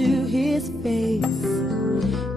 to his face.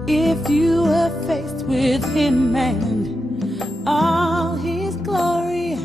If you were faced with him and all his glory,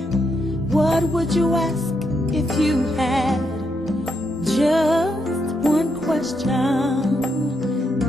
what would you ask if you had just one question?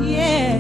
Yeah.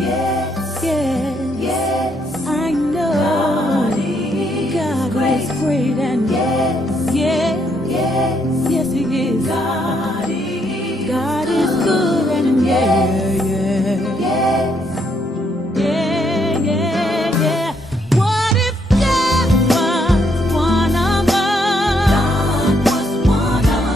Yes. Yes. Yes. I know God is, God great. is great and yes. Yes. Yes. Yes, He is. God is. God